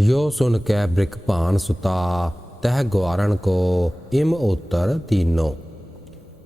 यो सुन कै बृक भान सुता तह ग्वारण को इम उत्तर तीनों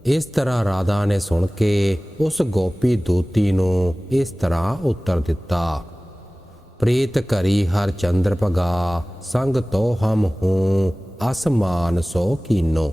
ਇਸ ਤਰ੍ਹਾਂ ਰਾਧਾ ਨੇ ਸੁਣ ਕੇ ਉਸ ਗੋਪੀ ਦੂਤੀ ਨੂੰ ਇਸ ਤਰ੍ਹਾਂ ਉੱਤਰ ਦਿੱਤਾ ਪ੍ਰੀਤ ਕਰੀ ਹਰ ਚੰਦਰ ਭਗਾ ਸੰਗ ਤੋ ਹਮ ਹੂੰ ਅਸਮਾਨ ਸੋ ਕੀਨੋ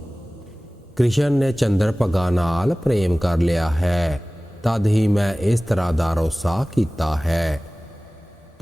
ਕ੍ਰਿਸ਼ਨ ਨੇ ਚੰਦਰ ਭਗਾ ਨਾਲ ਪ੍ਰੇਮ ਕਰ ਲਿਆ ਹੈ ਤਦ ਹੀ ਮੈਂ ਇਸ ਤਰ੍ਹਾਂ ਦਾ ਰੋਸਾ ਕੀਤਾ ਹੈ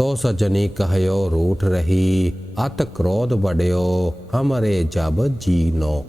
ਤੋ ਸਜਣੀ ਕਹਿਓ ਰੂਠ ਰਹੀ, ਅਤ ਕ੍ਰੋਧ ਬੜਿਓ ਹਮਰੇ ਜਬ ਜੀਨੋ।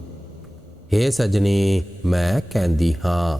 ਹੇ ਸਜਣੀ, ਮੈਂ ਕਹਿੰਦੀ ਹਾਂ,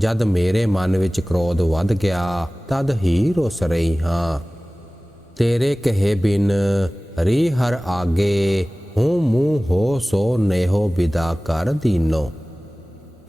ਜਦ ਮੇਰੇ ਮਨ ਵਿੱਚ ਕ੍ਰੋਧ ਵੱਧ ਗਿਆ, ਤਦ ਹੀ ਰੁੱਸ ਰਹੀ ਹਾਂ। ਤੇਰੇ ਕਹੇ ਬਿਨ ਰੀ ਹਰ ਆਗੇ, ਹੂੰ ਮੂੰਹ ਹੋ ਸੋ ਨੇਹੋ ਵਿਦਾ ਕਰ ਦੀਨੋ।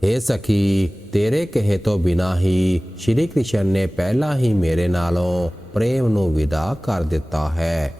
ਹੇ ਸਖੀ, ਤੇਰੇ ਕਹੇ ਤੋਂ ਬਿਨਾ ਹੀ ਸ਼੍ਰੀ ਕ੍ਰਿਸ਼ਨ ਨੇ ਪਹਿਲਾਂ ਹੀ ਮੇਰੇ ਨਾਲੋਂ ਪ੍ਰੇਮ ਨੂੰ ਵਿਦਾ ਕਰ ਦਿੱਤਾ ਹੈ।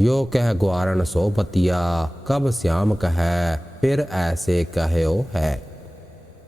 ਯੋ ਕਹਿ ਗਵਾਰਨ ਸੋ ਪਤਿਆ, ਕਬ ਸਿਆਮ ਕਹੈ, ਫਿਰ ਐਸੇ ਕਹਿਓ ਹੈ।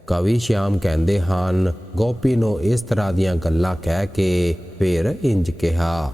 ਕਵੀ ਸ਼ਿਆਮ ਕਹਿੰਦੇ ਹਨ, ਗੋਪੀ ਨੂੰ ਇਸ ਤਰ੍ਹਾਂ ਦੀਆਂ ਗੱਲਾਂ ਕਹਿ ਕੇ ਫਿਰ ਇੰਜ ਕਿਹਾ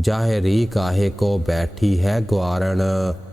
ਜਾਹਰੀ ਕਾਹੇ ਕੋ ਬੈਠੀ ਹੈ ਗਵਾਰਨ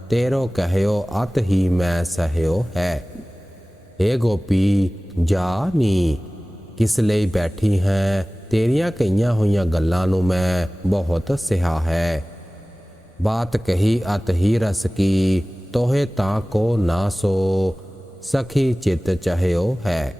ਤੇਰੋ ਕਹਿਓ ਅਤ ਹੀ ਮੈਂ ਸਹਿਓ ਹੈ। ਏ ਗੋਪੀ, ਜਾ ਨੀ। ਕਿਸ ਲਈ ਬੈਠੀ ਹੈ? ਤੇਰੀਆਂ ਕਈਆਂ ਹੋਈਆਂ ਗੱਲਾਂ ਨੂੰ ਮੈਂ ਬਹੁਤ ਸਿਹਾ ਹੈ। ਬਾਤ ਕਹੀ ਅਤ ਹੀ ਰਸ ਕੀ, ਤੋਹੇ ਤਾਂ ਕੋ ਨਾ ਸੋ, ਸਖੀ ਚਿਤ ਚਾਹਿਓ ਹੈ।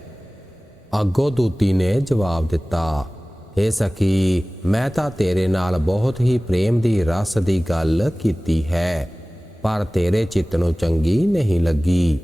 ਅੱਗੋ ਦੂਤੀ ਨੇ ਜਵਾਬ ਦਿੱਤਾ ਏ ਸਖੀ, ਮੈਂ ਤਾਂ ਤੇਰੇ ਨਾਲ ਬਹੁਤ ਹੀ ਪ੍ਰੇਮ ਦੀ ਰਸ ਦੀ ਗੱਲ ਕੀਤੀ ਹੈ, ਪਰ ਤੇਰੇ ਚਿੱਤ ਨੂੰ ਚੰਗੀ ਨਹੀਂ ਲੱਗੀ।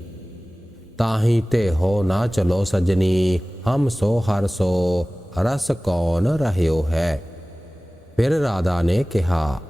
ਤਾਹੀ ਤੇ ਹੋ ਨਾ ਚਲੋ ਸਜਣੀ, ਹਮ ਸੋ ਹਰ ਸੋ, ਰਸ ਕੌਣ ਰਹਿਓ ਹੈ? ਫਿਰ ਰਾਧਾ ਨੇ ਕਿਹਾ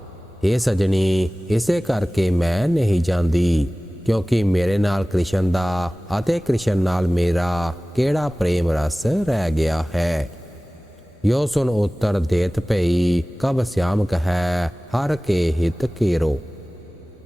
ਇਹ ਸਜਣੀ, ਇਸੇ ਕਰਕੇ ਮੈਂ ਨਹੀਂ ਜਾਂਦੀ, ਕਿਉਂਕਿ ਮੇਰੇ ਨਾਲ ਕ੍ਰਿਸ਼ਨ ਦਾ ਅਤੇ ਕ੍ਰਿਸ਼ਨ ਨਾਲ ਮੇਰਾ ਕਿਹੜਾ ਪ੍ਰੇਮ ਰਸ ਰਹਿ ਗਿਆ ਹੈ? ਯੋ ਸੁਨ ਉੱਤਰ ਦੇਤ ਭਈ, ਕਬ ਸਿਆਮ ਕਹੈ, ਹਰ ਕੇ ਹਿਤ ਕੀਰੋ।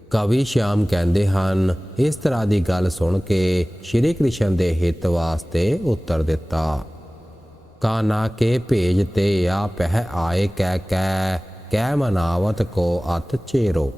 ਕਵੀ ਸ਼ਿਆਮ ਕਹਿੰਦੇ ਹਨ, ਇਸ ਤਰ੍ਹਾਂ ਦੀ ਗੱਲ ਸੁਣ ਕੇ ਸ਼੍ਰੀ ਕ੍ਰਿਸ਼ਨ ਦੇ ਹਿੱਤ ਵਾਸਤੇ ਉੱਤਰ ਦਿੱਤਾ। ਕਾਨਾ ਕੇ ਭੇਜ ਤੇ ਆ ਪਹਿ ਆਏ ਕਹਿ ਕਹਿ ਕਹਿ ਮਨਾਵਤ ਕੋ ਅਤ ਚੇਰੋ।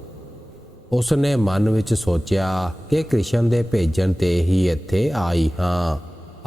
ਉਸਨੇ ਮਨ ਵਿੱਚ ਸੋਚਿਆ ਕਿ ਕ੍ਰਿਸ਼ਨ ਦੇ ਭੇਜਣ ਤੇ ਹੀ ਇੱਥੇ ਆਈ ਹਾਂ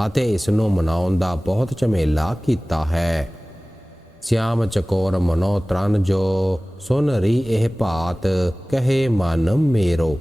ਅਤੇ ਇਸ ਨੂੰ ਮਨਾਉਣ ਦਾ ਬਹੁਤ ਝਮੇਲਾ ਕੀਤਾ ਹੈ। ਸਿਆਮ ਚਕੋਰ ਮਨੋ ਤਰਨ ਜੋ, ਸੁਨ ਰੀ ਇਹ ਭਾਤ, ਕਹੇ ਮਨ ਮੇਰੋ।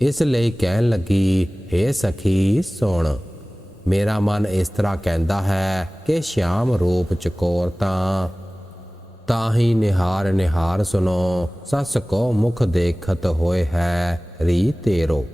ਇਸ ਲਈ ਕਹਿਣ ਲੱਗੀ हे ਸਖੀ, ਸੁਣ। ਮੇਰਾ ਮਨ ਇਸ ਤਰ੍ਹਾਂ ਕਹਿੰਦਾ ਹੈ ਕਿ ਸ਼ਾਮ ਰੂਪ ਚਕੋਰ ਤਾਂ। ਤਾਂ ਹੀ ਨਿਹਾਰ ਨਿਹਾਰ ਸੁਨੋ, ਸਸ ਕੋ ਮੁਖ ਦੇਖਤ ਹੋਏ ਹੈ ਰੀ ਤੇਰੋ।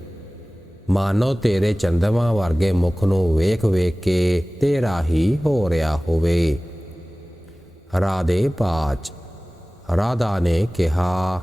ਮਾਨੋ ਤੇਰੇ ਚੰਦਮਾ ਵਰਗੇ ਮੁਖ ਨੂੰ ਵੇਖ ਵੇਖ ਕੇ ਤੇਰਾ ਹੀ ਹੋ ਰਿਹਾ ਹੋਵੇ। ਰਾਦੇ ਬਾਚ ਰਾਧਾ ਨੇ ਕਿਹਾ,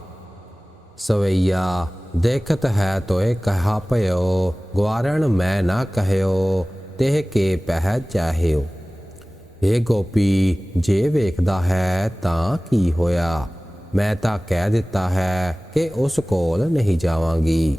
ਸਵਈਆ, ਦੇਖਤ ਹੈ ਤੋਏ ਕਹਾ ਭਇਓ ਗਵਾਰਣ ਮੈਂ ਨਾ ਕਹਿਓ ਤੇ ਕੇ ਪਹਿ ਚਾਹਿਓ। ਇਹ ਗੋਪੀ, ਜੇ ਵੇਖਦਾ ਹੈ ਤਾਂ ਕੀ ਹੋਇਆ? ਮੈਂ ਤਾਂ ਕਹਿ ਦਿੱਤਾ ਹੈ ਕਿ ਉਸ ਕੋਲ ਨਹੀਂ ਜਾਵਾਂਗੀ।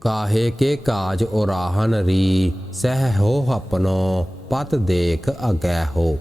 ਕਾਹੇ ਕੇ ਕਾਜ ਉਰਾਹਨ ਰੀ, ਸਹਿ ਹੋ ਆਪਣੋ, ਪਤ ਦੇਖ ਅਗੈ ਹੋ।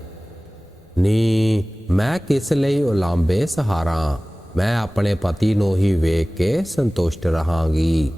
ਨੀ, ਮੈਂ ਕਿਸ ਲਈ ਉਲਾਂਬੇ ਸਹਾਰਾ? ਮੈਂ ਆਪਣੇ ਪਤੀ ਨੂੰ ਹੀ ਵੇਖ ਕੇ ਸੰਤੁਸ਼ਟ ਰਹਾਂਗੀ।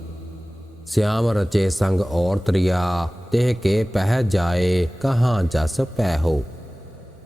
ਸਿਆਮ ਰਚੇ ਸੰਗ ਔਰ ਤ੍ਰਿਆ ਤੇ ਕੇ ਪਹਿ ਜਾਏ, ਕਹਾਂ ਜਸ ਪੈ ਹੋ?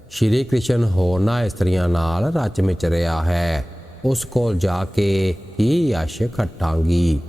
ਸ਼੍ਰੀ ਕ੍ਰਿਸ਼ਨ ਹੋਰਨਾਂ ਇਸਤਰੀਆਂ ਨਾਲ ਰਚ ਮਿਚ ਰਿਹਾ ਹੈ। ਉਸ ਕੋਲ ਜਾ ਕੇ ਹੀ ਯਸ਼ ਖਟਾਂਗੀ।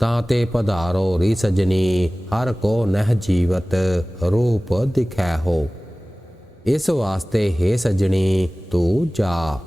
ਤਾਂ ਤੇ ਪਧਾਰੋ ਰੀ ਸਜਣੀ, ਹਰ ਕੋ ਨਹਿ ਜੀਵਤ ਰੂਪ ਦਿਖੈ ਹੋ। ਇਸ ਵਾਸਤੇ, ਹੈ ਸੱਜਣੀ, ਤੂੰ ਜਾ।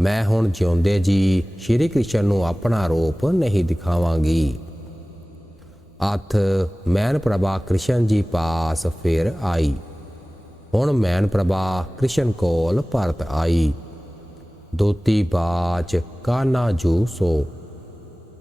ਮੈਂ ਹੁਣ ਜਿਉਂਦੇ ਜੀ, ਸ਼੍ਰੀ ਕ੍ਰਿਸ਼ਨ ਨੂੰ ਆਪਣਾ ਰੂਪ ਨਹੀਂ ਦਿਖਾਵਾਂਗੀ। ਅਥ, ਮੈਨ ਪ੍ਰਭਾ ਕ੍ਰਿਸ਼ਨ ਜੀ ਪਾਸ ਫਿਰ ਆਈ। ਹੁਣ ਮੈਨ ਪ੍ਰਭਾ ਕ੍ਰਿਸ਼ਨ ਕੋਲ ਭਰਤ ਆਈ। ਦੋਤੀ ਬਾਚ, ਕਾਨਾ ਜੂ ਸੋ।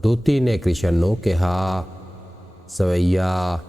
ਦੋਤੀ ਨੇ ਕ੍ਰਿਸ਼ਨ ਨੂੰ ਕਿਹਾ, ਸਵਈਆ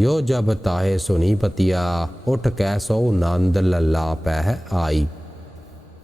ਯੋ ਜਬ ਤਾਏ ਸੁਨੀ ਪਤਿਆ, ਉਠ ਕੈ ਸੋ ਨੰਦ ਲੱਲਾ ਪਹਿ ਆਈ।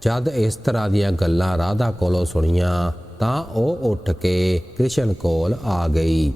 ਜਦ ਇਸ ਤਰ੍ਹਾਂ ਦੀਆਂ ਗੱਲਾਂ ਰਾਧਾ ਕੋਲੋਂ ਸੁਣੀਆਂ, ਤਾਂ ਉਹ ਉੱਠ ਕੇ ਕ੍ਰਿਸ਼ਨ ਕੋਲ ਆ ਗਈ।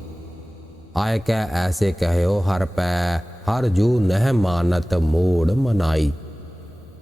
ਆਏ ਕੈ ਐਸੇ ਕਹਿਓ ਹਰ ਪੈ ਹਰ ਜੂ ਨਹਿ ਮਾਨਤ ਮੂੜ ਮਨਾਈ।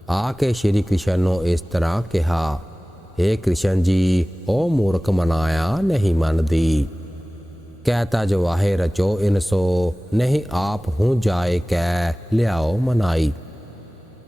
ਆ ਕੇ ਸ਼੍ਰੀ ਕ੍ਰਿਸ਼ਨ ਨੂੰ ਇਸ ਤਰ੍ਹਾਂ ਕਿਹਾ हे ਕ੍ਰਿਸ਼ਨ ਜੀ, ਉਹ ਮੂਰਖ ਮਨਾਇਆ ਨਹੀਂ ਮੰਨਦੀ। ਕਹਿਤਾ ਜੋ ਵਾਹੇ ਰਚੋ ਇਨਸੋ ਨਹੀਂ ਆਪ ਹੂੰ ਜਾਏ ਕੈ, ਲਿਆਓ ਮਨਾਈ।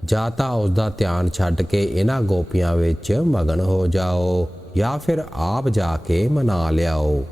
ਜਾਂ ਤਾਂ ਉਸ ਦਾ ਧਿਆਨ ਛੱਡ ਕੇ ਇਹਨਾਂ ਗੋਪੀਆਂ ਵਿੱਚ ਮਗਨ ਹੋ ਜਾਓ, ਜਾਂ ਫਿਰ ਆਪ ਜਾ ਕੇ ਮਨਾ ਲਿਆਓ।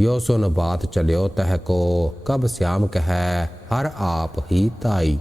ਯੋ ਸੁਨ ਬਾਤ ਚਲਿਓ ਤਹ ਕੋ, ਕਬ ਸਿਆਮ ਕਹੈ, ਹਰ ਆਪ ਹੀ ਤਾਈ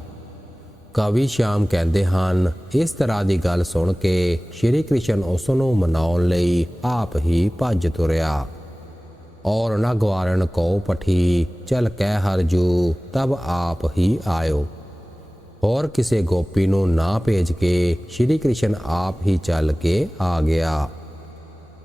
ਕਵੀ ਸ਼ਾਮ ਕਹਿੰਦੇ ਹਨ, ਇਸ ਤਰ੍ਹਾਂ ਦੀ ਗੱਲ ਸੁਣ ਕੇ ਸ਼੍ਰੀ ਕ੍ਰਿਸ਼ਨ ਉਸ ਨੂੰ ਮਨਾਉਣ ਲਈ ਆਪ ਹੀ ਭੱਜ ਤੁਰਿਆ। ਔਰ ਨ ਗਵਾਰਨ ਕੋ ਪਠੀ, ਚਲ ਕਹਿ ਹਰਜੂ ਤਬ ਆਪ ਹੀ ਆਇਓ। ਹੋਰ ਕਿਸੇ ਗੋਪੀ ਨੂੰ ਨਾ ਭੇਜ ਕੇ ਸ਼੍ਰੀ ਕ੍ਰਿਸ਼ਨ ਆਪ ਹੀ ਚੱਲ ਕੇ ਆ ਗਿਆ।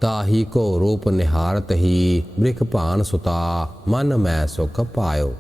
ਤਾਹੀ ਕੋ ਰੂਪ ਨਿਹਾਰਤ ਹੀ ਬ੍ਰਿਖ ਭਾਨ ਸੁਤਾ, ਮਨ ਮੈਂ ਸੁਖ ਪਾਇਓ।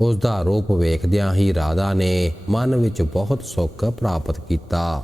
ਉਸ ਦਾ ਰੂਪ ਵੇਖਦਿਆਂ ਹੀ ਰਾਧਾ ਨੇ ਮਨ ਵਿੱਚ ਬਹੁਤ ਸੁੱਖ ਪ੍ਰਾਪਤ ਕੀਤਾ।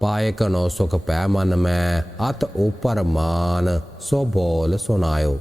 ਪਾਏ ਕਨੋ ਸੁਖ ਪੈ ਮਨ ਮੈਂ, ਅਤ ਉਪਰ ਮਾਨ, ਸੋ ਬੋਲ ਸੁਨਾਇਓ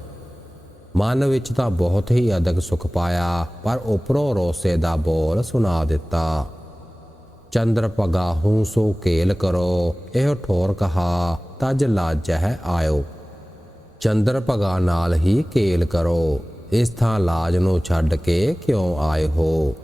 ਮਨ ਵਿੱਚ ਤਾਂ ਬਹੁਤ ਹੀ ਅਦਕ ਸੁਖ ਪਾਇਆ, ਪਰ ਉਪਰੋਂ ਰੋਸੇ ਦਾ ਬੋਲ ਸੁਣਾ ਦਿੱਤਾ। ਚੰਦਰ ਪਗਾ ਹੂੰ ਸੋ ਕੇਲ ਕਰੋ, ਇਹ ਠੋਰ ਕਹਾ, ਤਜ ਲਾਜਹਿ ਆਇਓ। ਚੰਦਰ ਪਗਾ ਨਾਲ ਹੀ ਕੇਲ ਕਰੋ, ਇਸ ਥਾਂ ਲਾਜ ਨੂੰ ਛੱਡ ਕੇ ਕਿਉਂ ਆਏ ਹੋ?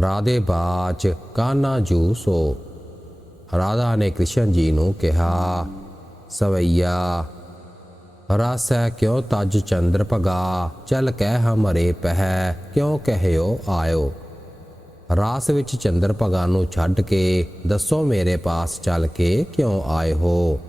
ਰਾਧੇ ਬਾਚ, ਕਾਨਾ ਜੂ ਸੋ। ਰਾਧਾ ਨੇ ਕ੍ਰਿਸ਼ਨ ਜੀ ਨੂੰ ਕਿਹਾ, ਸਵਈਆ, ਰਸ ਹੈ ਕਿਉ ਤਜ ਚੰਦਰ ਭਗਾ? ਚਲ ਕਹਿ ਹਮਰੇ ਪਹਿ, ਕਿਉ ਕਹਿਓ ਆਇਓ? ਰਾਸ ਵਿੱਚ ਚੰਦਰ ਭਗਾ ਨੂੰ ਛੱਡ ਕੇ ਦੱਸੋ ਮੇਰੇ ਪਾਸ ਚੱਲ ਕੇ ਕਿਉਂ ਆਏ ਹੋ?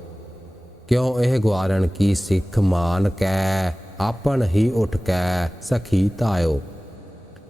ਕਿਉਂ ਇਹ ਗਵਾਰਨ ਕੀ ਸਿੱਖ ਮਾਨ ਕੈ ਆਪਨ ਹੀ ਉੱਠ ਕੈ, ਸਖੀ ਤਾਇਓ?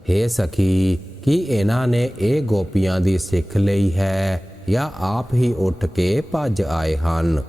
हे ਸਖੀ, ਕੀ ਇਹਨਾਂ ਨੇ ਇਹ ਗੋਪੀਆਂ ਦੀ ਸਿੱਖ ਲਈ ਹੈ? ਜਾਂ ਆਪ ਹੀ ਉੱਠ ਕੇ ਭੱਜ ਆਏ ਹਨ।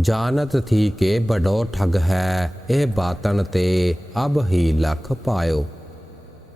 ਜਾਣਤ ਥੀ ਕਿ ਬੜੋ ਠੱਗ ਹੈ, ਇਹ ਬਾਤਨ ਤੇ ਅਬ ਹੀ ਲਖ ਪਾਇਓ।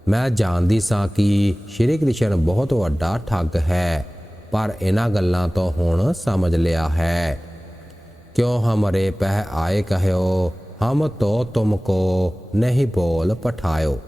ਮੈਂ ਜਾਣਦੀ ਸਾਂ ਕਿ ਸ਼੍ਰੀ ਕ੍ਰਿਸ਼ਨ ਬਹੁਤ ਵੱਡਾ ਠੱਗ ਹੈ, ਪਰ ਇਹਨਾਂ ਗੱਲਾਂ ਤੋਂ ਹੁਣ ਸਮਝ ਲਿਆ ਹੈ। ਕਿਉਂ ਹਮਰੇ ਪਹਿ ਆਏ ਕਹਿਓ, ਹਮ ਤੋ ਤੁਮਕੋ ਨਹੀਂ ਬੋਲ ਪਠਾਇਓ।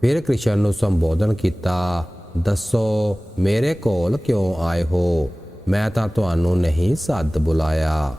ਫਿਰ ਕ੍ਰਿਸ਼ਨ ਨੂੰ ਸੰਬੋਧਨ ਕੀਤਾ ਦੱਸੋ, ਮੇਰੇ ਕੋਲ ਕਿਉਂ ਆਏ ਹੋ? ਮੈਂ ਤਾਂ ਤੁਹਾਨੂੰ ਨਹੀਂ ਸੱਦ ਬੁਲਾਇਆ।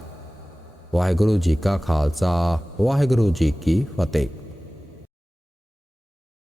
ਵਾਹਿਗੁਰੂ ਜੀ ਕਾ ਖਾਲਸਾ, ਵਾਹਿਗੁਰੂ ਜੀ ਕੀ ਫਤਿਹ।